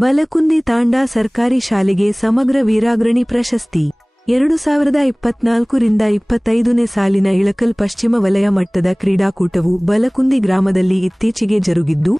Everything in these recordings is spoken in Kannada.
ಬಲಕುಂದಿ ತಾಂಡಾ ಸರ್ಕಾರಿ ಶಾಲೆಗೆ ಸಮಗ್ರ ವೀರಾಗ್ರಣಿ ಪ್ರಶಸ್ತಿ. ಎರಡು ಸಾವಿರದ ಇಪ್ಪತ್ನಾಲ್ಕರಿಂದ ಇಪ್ಪತ್ತೈದನೇ ಸಾಲಿನ ಇಳಕಲ್ ಪಶ್ಚಿಮ ವಲಯ ಮಟ್ಟದ ಕ್ರೀಡಾಕೂಟವು ಬಲಕುಂದಿ ಗ್ರಾಮದಲ್ಲಿ ಇತ್ತೀಚೆಗೆ ಜರುಗಿದ್ದು,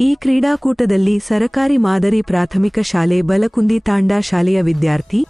ಈ ಕ್ರೀಡಾಕೂಟದಲ್ಲಿ ಸರಕಾರಿ ಮಾದರಿ ಪ್ರಾಥಮಿಕ ಶಾಲೆ ಬಲಕುಂದಿ ತಾಂಡಾ ಶಾಲೆಯ ವಿದ್ಯಾರ್ಥಿ,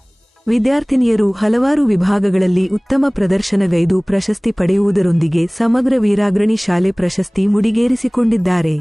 ವಿದ್ಯಾರ್ಥಿನಿಯರು ಹಲವಾರು ವಿಭಾಗಗಳಲ್ಲಿ ಉತ್ತಮ ಪ್ರದರ್ಶನಗೈದು ಪ್ರಶಸ್ತಿ ಪಡೆಯುವುದರೊಂದಿಗೆ ಸಮಗ್ರ ವೀರಾಗ್ರಣಿ ಶಾಲೆ ಪ್ರಶಸ್ತಿ ಮುಡಿಗೇರಿಸಿಕೊಂಡಿದ್ದಾರೆ.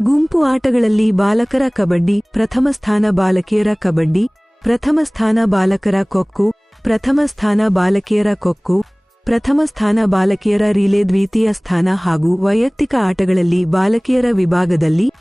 ಗುಂಪು ಆಟಗಳಲ್ಲಿ ಬಾಲಕರ ಕಬಡ್ಡಿ, ಪ್ರಥಮ ಸ್ಥಾನ ಬಾಲಕಿಯರ ಕಬಡ್ಡಿ, ಪ್ರಥಮ ಸ್ಥಾನ ಬಾಲಕರ ಕೊಕ್ಕು, ಪ್ರಥಮ ಸ್ಥಾನ ಬಾಲಕಿಯರ ಕೊಕ್ಕು, ಪ್ರಥಮ ಸ್ಥಾನ ಬಾಲಕಿಯರ ರಿಲೇ ದ್ವಿತೀಯ ಸ್ಥಾನ ಹಾಗೂ ವೈಯಕ್ತಿಕ ಆಟಗಳಲ್ಲಿ ಬಾಲಕಿಯರ ವಿಭಾಗದಲ್ಲಿ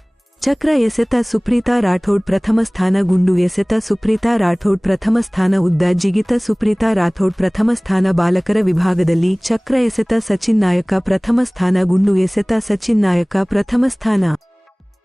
ಚಕ್ರ ಎಸೆತ ಸುಪ್ರೀತಾ ರಾಠೋಡ್ ಪ್ರಥಮ ಸ್ಥಾನ, ಗುಂಡು ಎಸೆತ ಸುಪ್ರೀತಾ ರಾಠೋಡ್ ಪ್ರಥಮ ಸ್ಥಾನ, ಉದ್ದ ಜಿಗಿತ ಸುಪ್ರೀತಾ ರಾಠೋಡ್ ಪ್ರಥಮ ಸ್ಥಾನ ಬಾಲಕರ ವಿಭಾಗದಲ್ಲಿ ಚಕ್ರ ಎಸೆತ ಸಚಿನ್ ನಾಯಕ ಪ್ರಥಮ ಸ್ಥಾನ, ಗುಂಡು ಎಸೆತ ಸಚಿನ್ ನಾಯಕ ಪ್ರಥಮ ಸ್ಥಾನ.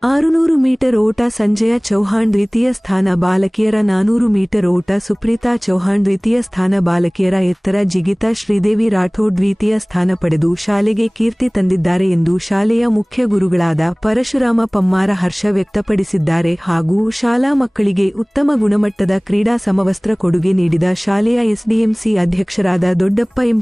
ಆರುನೂರು ಮೀಟರ್ ಓಟ ಸಂಜಯ ಚೌಹಾಣ್ ದ್ವಿತೀಯ ಸ್ಥಾನ ಬಾಲಕಿಯರ ನಾನೂರು ಮೀಟರ್ ಓಟ ಸುಪ್ರೀತಾ ಚೌಹಾಣ್ ದ್ವಿತೀಯ ಸ್ಥಾನ ಬಾಲಕಿಯರ ಎತ್ತರ ಜಿಗಿತಾ ಶ್ರೀದೇವಿ ರಾಠೋಡ್ ದ್ವಿತೀಯ ಸ್ಥಾನ ಪಡೆದು ಶಾಲೆಗೆ ಕೀರ್ತಿ ತಂದಿದ್ದಾರೆ ಎಂದು ಶಾಲೆಯ ಮುಖ್ಯ ಗುರುಗಳಾದ ಪರಶುರಾಮ ಪಮ್ಮಾರ ಹರ್ಷ ವ್ಯಕ್ತಪಡಿಸಿದ್ದಾರೆ ಹಾಗೂ ಶಾಲಾ ಮಕ್ಕಳಿಗೆ ಉತ್ತಮ ಗುಣಮಟ್ಟದ ಕ್ರೀಡಾ ಸಮವಸ್ತ್ರ ಕೊಡುಗೆ ನೀಡಿದ ಶಾಲೆಯ ಎಸ್ಡಿಎಂಸಿ ಅಧ್ಯಕ್ಷರಾದ ದೊಡ್ಡಪ್ಪ ಎಂ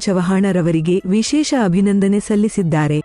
ಚವಹಾಣರವರಿಗೆ ವಿಶೇಷ ಅಭಿನಂದನೆ ಸಲ್ಲಿಸಿದ್ದಾರೆ.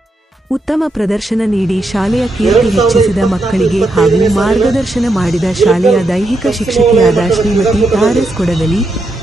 ಉತ್ತಮ ಪ್ರದರ್ಶನ ನೀಡಿ ಶಾಲೆಯ ಕೀರ್ತಿ ಹೆಚ್ಚಿಸಿದ ಮಕ್ಕಳಿಗೆ ಹಾಗೂ ಮಾರ್ಗದರ್ಶನ ಮಾಡಿದ ಶಾಲೆಯ ದೈಹಿಕ ಶಿಕ್ಷಕಿಯಾದ Shrimati R S Kodagali,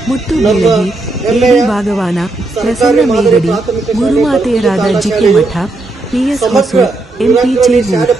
Muttu Bilagi AD Bhagwan, Prasanna Megadi, ಗುರುಮಾತೆಯರಾದ GK Math PS Hosur MP Chegur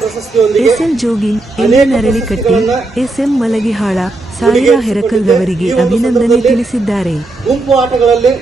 SM Jogi MN Aralikatti SM Malagihal, Saira Herakal ರವರಿಗೆ ಅಭಿನಂದನೆ ತಿಳಿಸಿದ್ದಾರೆ. ಗುಂಪು ಆಟಗಳಲ್ಲಿ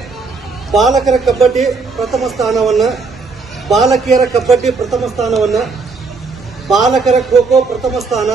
ಬಾಲಕರ ಕಬಡ್ಡಿ ಪ್ರಥಮ ಸ್ಥಾನವನ್ನ ಬಾಲಕಿಯರ ಕಬಡ್ಡಿ ಪ್ರಥಮ ಸ್ಥಾನವನ್ನು, ಬಾಲಕರ ಖೋ ಪ್ರಥಮ ಸ್ಥಾನ,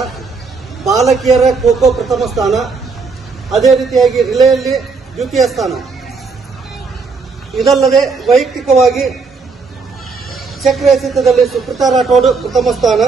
ಬಾಲಕಿಯರ ಖೋ ಪ್ರಥಮ ಸ್ಥಾನ, ಅದೇ ರೀತಿಯಾಗಿ ರಿಲೆಯಲ್ಲಿ ದ್ವಿತೀಯ ಸ್ಥಾನ. ಇದಲ್ಲದೆ ವೈಯಕ್ತಿಕವಾಗಿ ಚಕ್ರ ಎಸೆತದಲ್ಲಿ ಸುಪ್ರತಾ ರಾಠೋಡ್ ಪ್ರಥಮ ಸ್ಥಾನ,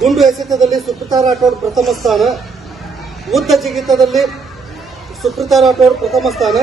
ಗುಂಡು ಎಸೆತದಲ್ಲಿ ಸುಪ್ರತಾ ರಾಠೋಡ್ ಪ್ರಥಮ ಸ್ಥಾನ, ಉದ್ದ ಜಿಗಿತದಲ್ಲಿ ಸುಪ್ರತಾ ರಾಠೋಡ್ ಪ್ರಥಮ ಸ್ಥಾನ,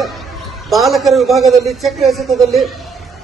ಬಾಲಕರ ವಿಭಾಗದಲ್ಲಿ ಚಕ್ರ ಎಸೆತದಲ್ಲಿ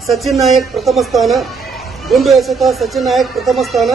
ಸಚಿನ್ ನಾಯಕ್ ಪ್ರಥಮ ಸ್ಥಾನ, ಗುಂಡು ಎಸೆತ ಸಚಿನ್ ನಾಯಕ್ ಪ್ರಥಮ ಸ್ಥಾನ,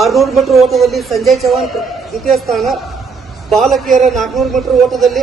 ಆರ್ನೂರು ಮೀಟರ್ ಓಟದಲ್ಲಿ ಸಂಜಯ್ ಚೌಹಾಣ್ ದ್ವಿತೀಯ ಸ್ಥಾನ, ಬಾಲಕಿಯರ ನಾಲ್ಕುನೂರು ಮೀಟರ್ ಓಟದಲ್ಲಿ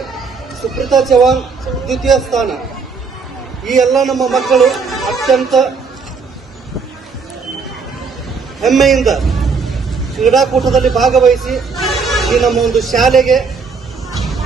ಸುಪ್ರೀತಾ ಚೌಹಾಣ್ ದ್ವಿತೀಯ ಸ್ಥಾನ. ಈ ಎಲ್ಲ ನಮ್ಮ ಮಕ್ಕಳು ಅತ್ಯಂತ ಹೆಮ್ಮೆಯಿಂದ ಕ್ರೀಡಾಕೂಟದಲ್ಲಿ ಭಾಗವಹಿಸಿ ಈ ನಮ್ಮ ಒಂದು ಶಾಲೆಗೆ,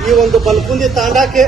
ಈ ಒಂದು ಬಲ್ಕುಂದಿ ತಾಂಡಕ್ಕೆ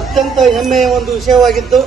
ಅತ್ಯಂತ ಹೆಮ್ಮೆಯ ಒಂದು ವಿಷಯವಾಗಿದ್ದು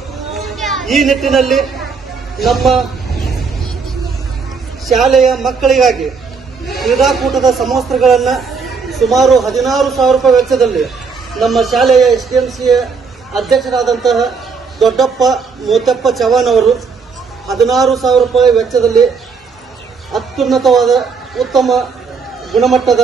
ಈ ನಿಟ್ಟಿನಲ್ಲಿ ನಮ್ಮ ಶಾಲೆಯ ಮಕ್ಕಳಿಗಾಗಿ ಕ್ರೀಡಾಕೂಟದ ಸಮವಸ್ತ್ರಗಳನ್ನು ಸುಮಾರು ಹದಿನಾರು ಸಾವಿರ ರೂಪಾಯಿ ವೆಚ್ಚದಲ್ಲಿ ನಮ್ಮ ಶಾಲೆಯ ಎಸ್ ಡಿ ಎಂ ಸಿಯ ಅಧ್ಯಕ್ಷರಾದಂತಹ ದೊಡ್ಡಪ್ಪ ಮೋತಪ್ಪ ಚವಾಣ್ ಅವರು ಹದಿನಾರು ಸಾವಿರ ರೂಪಾಯಿ ವೆಚ್ಚದಲ್ಲಿ ಅತ್ಯುನ್ನತವಾದ ಉತ್ತಮ ಗುಣಮಟ್ಟದ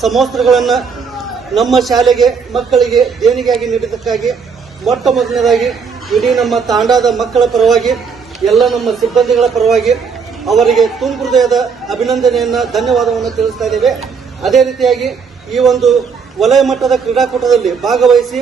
ಸಮವಸ್ತ್ರಗಳನ್ನು ನಮ್ಮ ಶಾಲೆಗೆ ಮಕ್ಕಳಿಗೆ ದೇಣಿಗೆಯಾಗಿ ನೀಡಿದ್ದಕ್ಕಾಗಿ ಮೊಟ್ಟ ಮೊದಲನೇದಾಗಿ ಇಡೀ ನಮ್ಮ ತಾಂಡಾದ ಮಕ್ಕಳ ಪರವಾಗಿ, ಎಲ್ಲ ನಮ್ಮ ಸಿಬ್ಬಂದಿಗಳ ಪರವಾಗಿ ಅವರಿಗೆ ತುಂಬ ಹೃದಯದ ಅಭಿನಂದನೆಯನ್ನ, ಧನ್ಯವಾದವನ್ನು ತಿಳಿಸ್ತಾ ಇದ್ದೇವೆ. ಅದೇ ರೀತಿಯಾಗಿ ಈ ಒಂದು ವಲಯ ಮಟ್ಟದ ಕ್ರೀಡಾಕೂಟದಲ್ಲಿ ಭಾಗವಹಿಸಿ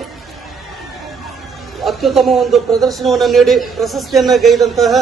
ಅತ್ಯುತ್ತಮ ಒಂದು ಪ್ರದರ್ಶನವನ್ನು ನೀಡಿ, ಪ್ರಶಸ್ತಿಯನ್ನು ಗೈದಂತಹ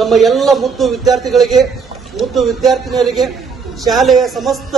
ನಮ್ಮ ಎಲ್ಲ ಮುದ್ದು ವಿದ್ಯಾರ್ಥಿಗಳಿಗೆ, ಮುದ್ದು ವಿದ್ಯಾರ್ಥಿನಿಯರಿಗೆ, ಶಾಲೆಯ ಸಮಸ್ತ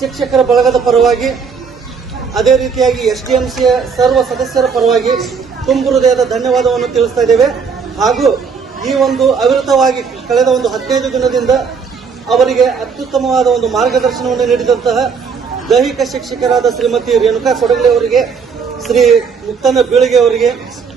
ಶಿಕ್ಷಕರ ಬಳಗದ ಪರವಾಗಿ, ಅದೇ ರೀತಿಯಾಗಿ ಎಸ್ ಡಿ ಸರ್ವ ಸದಸ್ಯರ ಪರವಾಗಿ ತುಂಬು ಹೃದಯದ ಧನ್ಯವಾದವನ್ನು ತಿಳಿಸ್ತಾ ಇದ್ದೇವೆ. ಹಾಗೂ ಈ ಒಂದು ಅವಿರತವಾಗಿ ಕಳೆದ ಒಂದು ಹದಿನೈದು ದಿನದಿಂದ ಅವರಿಗೆ ಅತ್ಯುತ್ತಮವಾದ ಒಂದು ಮಾರ್ಗದರ್ಶನವನ್ನು ನೀಡಿದಂತಹ ದೈಹಿಕ ಶಿಕ್ಷಕರಾದ ಶ್ರೀಮತಿ ರೇಣುಕಾ ಕೊಡಗಲಿ ಅವರಿಗೆ, ಶ್ರೀ ಮುತ್ತನ ಬೀಳಿಗೆ ಅವರಿಗೆ,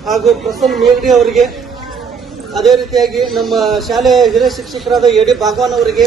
ಹಾಗೂ ಪ್ರಸನ್ನ ಮೇಗಡಿ ಅವರಿಗೆ, ಅದೇ ರೀತಿಯಾಗಿ ನಮ್ಮ ಶಾಲೆಯ ಹಿರಿಯ ಶಿಕ್ಷಕರಾದ ಎ ಡಿ ಭಾಗವಾನ್ ಅವರಿಗೆ,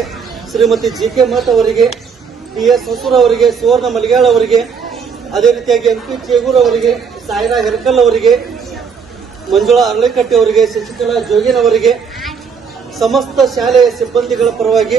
ಶ್ರೀಮತಿ ಜಿ ಕೆ ಮಠ್ ಅವರಿಗೆ ಟಿ ಎಸ್ ಹೊಸೂರ್ ಅವರಿಗೆ, ಸುವರ್ಣ ಮಲಿಗಾಳ್ ಅವರಿಗೆ, ಅದೇ ರೀತಿಯಾಗಿ ಎಂ ಪಿ ಚೇಗೂರ್ ಅವರಿಗೆ, ಸಾಯಿರಾ ಹೆರ್ಕಲ್ ಅವರಿಗೆ ಮಂಜುಳಾ ಅರಳಿಕಟ್ಟಿ ಅವರಿಗೆ, ಶಶಿಕಲಾ ಜೋಗಿನ್ ಅವರಿಗೆ, ಸಮಸ್ತ ಶಾಲೆಯ ಸಿಬ್ಬಂದಿಗಳ ಪರವಾಗಿ,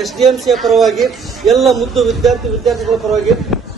ಎಸ್ ಡಿ ಎಂ ಸಿಯ ಪರವಾಗಿ, ಎಲ್ಲ ಮುದ್ದು ವಿದ್ಯಾರ್ಥಿ ವಿದ್ಯಾರ್ಥಿಗಳ ಪರವಾಗಿ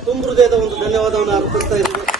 ತುಂಬ ಹೃದಯದ ಒಂದು ಧನ್ಯವಾದವನ್ನು ಅರ್ಪಿಸ್ತಾ ಇದ್ದೀನಿ.